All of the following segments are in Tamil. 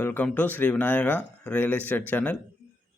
Welcome to Sri Vinayaka real estate channel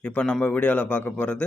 இப்போ நம்ம வீடியோவில் பார்க்க போகிறது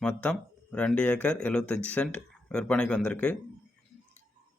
மொத்தம் ரெண்டு ஏக்கர் எழுபத்தஞ்சி சென்ட் விற்பனைக்கு வந்திருக்கு.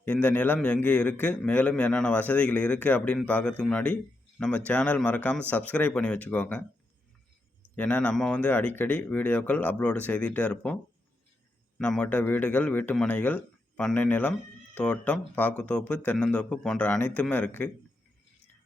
இந்த நிலம் எங்கே இருக்குது மேலும் என்னென்ன வசதிகள் இருக்குது அப்படின்னு பார்க்கறதுக்கு முன்னாடி நம்ம சேனல் மறக்காமல் சப்ஸ்கிரைப் பண்ணி வச்சுக்கோங்க. ஏன்னா நம்ம வந்து அடிக்கடி வீடியோக்கள் அப்லோடு செய்துகிட்டே இருப்போம். நம்மகிட்ட வீடுகள் வீட்டு மனைகள் பண்ணை நிலம் தோட்டம் பாக்குத்தோப்பு தென்னந்தோப்பு போன்ற அனைத்துமே இருக்குது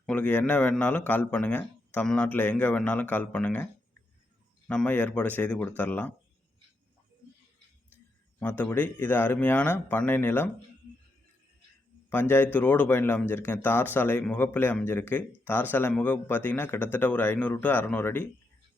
உங்களுக்கு என்ன வேணுனாலும் கால் பண்ணுங்கள் தமிழ்நாட்டில் எங்கே வேணாலும் கால் பண்ணுங்கள் நம்ம ஏற்பாடு செய்து கொடுத்துர்லாம். மற்றபடி இது அருமையான பண்ணை நிலம். பஞ்சாயத்து ரோடு பயனில் அமைஞ்சிருக்கு. தார் சாலை முகப்பிலே அமைஞ்சிருக்கு. தார் சாலை முகப்பு பார்த்திங்கன்னா கிட்டத்தட்ட ஒரு ஐநூறு டு அறநூறு அடி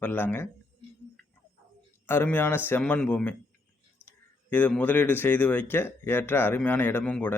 வரலாங்க. அருமையான செம்மண் பூமி. இது முதலீடு செய்து வைக்க ஏற்ற அருமையான இடமும் கூட.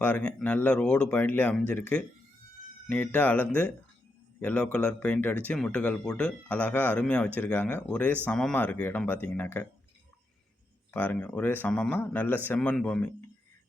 பாருங்கள் நல்ல ரோடு பாயிண்ட்லேயே அமைஞ்சிருக்கு. நீட்டாக அளந்து எல்லோ கலர் பெயிண்ட் அடித்து முட்டுக்கல் போட்டு அழகாக அருமையாக வச்சுருக்காங்க. ஒரே சமமாக இருக்குது இடம் பார்த்தீங்கன்னாக்க பாருங்கள் ஒரே சமமாக நல்ல செம்மண் பூமி.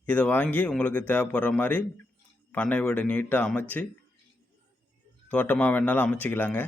இதை வாங்கி உங்களுக்கு தேவைப்படுற மாதிரி பண்ணை வீடு நீட்டாக அமைச்சு தோட்டமாக வேணாலும் அமைச்சிக்கலாங்க.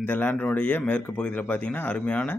இந்த லேண்டினுடைய மேற்கு பகுதியில் பார்த்திங்கன்னா அருமையான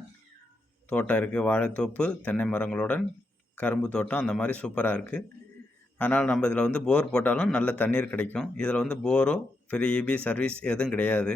தோட்டம் இருக்குது வாழைத்தோப்பு தென்னை மரங்களுடன் கரும்பு தோட்டம் அந்த மாதிரி சூப்பராக இருக்குது அதனால் நம்ம இதில் வந்து போர் போட்டாலும் நல்ல தண்ணீர் கிடைக்கும். இதில் வந்து போரோ ஃப்ரீ இபி சர்வீஸ் எதுவும் கிடையாது.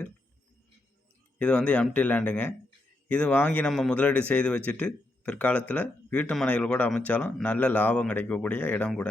இது வந்து எம்டி லேண்டுங்க இது வாங்கி நம்ம முதலீடு செய்து வச்சுட்டு பிற்காலத்தில் வீட்டு மனைகள் கூட அமைச்சாலும் நல்ல லாபம் கிடைக்கக்கூடிய இடம் கூட.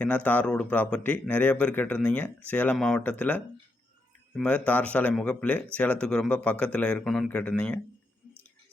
என்ன தார் ரோடு ப்ராப்பர்ட்டி நிறைய பேர் கேட்டிருந்தீங்க. சேலம் மாவட்டத்தில் இது மாதிரி தார் சாலை முகப்பிலே சேலத்துக்கு ரொம்ப பக்கத்தில் இருக்கணும்னு கேட்டிருந்தீங்க.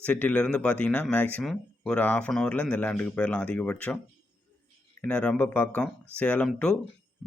சிட்டிலேருந்து பார்த்தீங்கன்னா மேக்ஸிமம் ஒரு ஆஃப் அன் ஹவரில் இந்த லேண்டுக்கு போயிடலாம் அதிகபட்சம். இன்னும் ரொம்ப பக்கம். சேலம் டு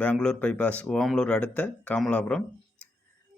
பெங்களூர் பைபாஸ் ஓமலூர் அடுத்த காமலாபுரம்.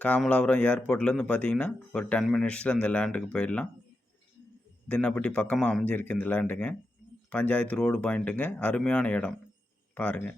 காமலாபுரம் ஏர்போர்ட்லேருந்து பார்த்தீங்கன்னா ஒரு டென் மினிட்ஸில் இந்த லேண்டுக்கு போயிடலாம். தின்னப்பட்டி பக்கமாக அமைஞ்சிருக்கு இந்த லேண்டுங்க பஞ்சாயத்து ரோடு பாயிண்ட்டுங்க அருமையான இடம். பாருங்கள்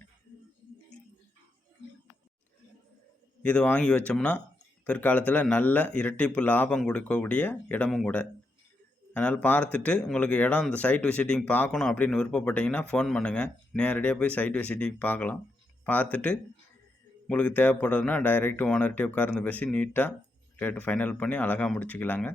இது வாங்கி வச்சோம்னா பிற்காலத்தில் நல்ல இரட்டிப்பு லாபம் கொடுக்கக்கூடிய இடமும் கூட. அதனால் பார்த்துட்டு உங்களுக்கு இடம் இந்த சைட் விசிட்டிங் பார்க்கணும் அப்படின்னு விருப்பப்பட்டீங்கன்னா ஃபோன் பண்ணுங்கள் நேரடியாக போய் சைட் விசிட்டிங் பார்க்கலாம். பார்த்துட்டு உங்களுக்கு தேவைப்படுறதுன்னா டைரெக்ட் ஓனர்கிட்டே உட்கார்ந்து பேசி நீட்டாக ரேட்டு ஃபைனல் பண்ணி அழகாக முடிச்சுக்கலாங்க.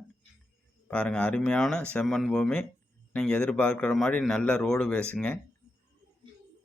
பாருங்கள் அருமையான செம்மண் பூமி. நீங்கள் எதிர்பார்க்குற மாதிரி நல்ல ரோடு பேசுங்க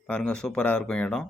பாருங்கள் சூப்பராக இருக்கும் இடம்.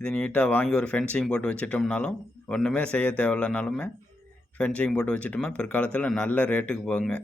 இது நீட்டாக வாங்கி ஒரு ஃபென்சிங் போட்டு வச்சிட்டோம்னாலும் ஒன்றுமே செய்ய தேவையில்லைனாலுமே ஃபென்சிங் போட்டு வச்சுட்டோமா பிற்காலத்தில் நல்ல ரேட்டுக்கு போகுங்க.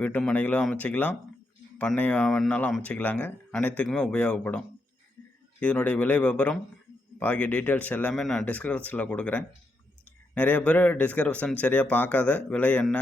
வீட்டு மனைகளும் அமைச்சிக்கலாம் பண்ணை வேணாலும் அமைச்சிக்கலாங்க. அனைத்துக்குமே உபயோகப்படும். இதனுடைய விலை விவரம் பாக்கி டீட்டெயில்ஸ் எல்லாமே நான் டிஸ்கிரிப்ஷனில் கொடுக்குறேன். நிறைய பேர் டிஸ்கிரிப்ஷன் சரியாக பார்க்காத விலை என்ன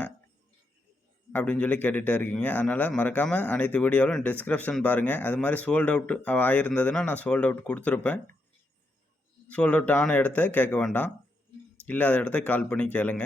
அப்படின்னு சொல்லி கேட்டுகிட்டே இருக்கீங்க. அதனால் மறக்காமல் அனைத்து வீடியோவிலும் டிஸ்கிரிப்ஷன் பாருங்கள் அது மாதிரி சோல்ட் அவுட் ஆகியிருந்ததுன்னா நான் சோல்ட் அவுட் கொடுத்துருப்பேன். சோல்ட் அவுட் ஆன இடத்த கேட்க வேண்டாம். இல்லாத இடத்த கால் பண்ணி கேளுங்க.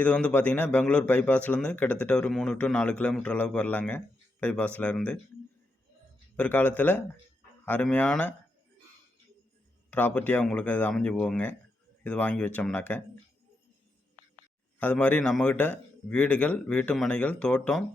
இது வந்து பார்த்திங்கன்னா பெங்களூர் பைபாஸ்லேருந்து கிட்டத்தட்ட ஒரு மூணு டு நாலு கிலோமீட்டர் அளவுக்கு வரலாங்க பைபாஸில் இருந்து பிற்காலத்தில் அருமையான ப்ராப்பர்ட்டியாக உங்களுக்கு அது அமைஞ்சு போகுங்க இது வாங்கி வச்சோம்னாக்க. அது மாதிரி நம்மக்கிட்ட வீடுகள் வீட்டு மனைகள் தோட்டம்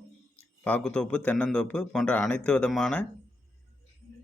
பாக்குத்தோப்பு தென்னந்தோப்பு போன்ற அனைத்து விதமான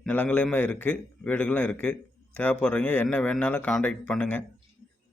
நிலங்களையுமே இருக்குது வீடுகளும் இருக்குது தேவைப்படுறீங்க என்ன வேணுனாலும் காண்டாக்ட் பண்ணுங்கள்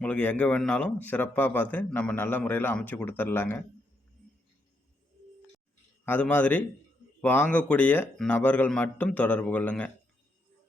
உங்களுக்கு எங்கே வேணுனாலும் சிறப்பாக பார்த்து நம்ம நல்ல முறையில் அமைச்சு கொடுத்துர்லாங்க அது மாதிரி வாங்கக்கூடிய நபர்கள் மட்டும் தொடர்பு கொள்ளுங்கள்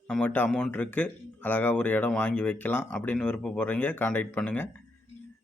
நம்மகிட்ட அமௌண்ட் இருக்குது அழகாக ஒரு இடம் வாங்கி வைக்கலாம் அப்படின்னு விருப்பப்படுறீங்க காண்டாக்ட் பண்ணுங்கள்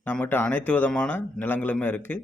நம்மகிட்ட அனைத்து விதமான நிலங்களுமே இருக்குது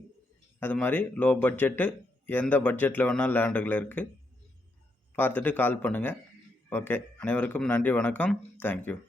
அது மாதிரி லோ பட்ஜெட்டு எந்த பட்ஜெட்டில் வேணால் லேண்டுகள் இருக்குது பார்த்துட்டு கால் பண்ணுங்கள் ஓகே. அனைவருக்கும் நன்றி வணக்கம். தேங்க்யூ.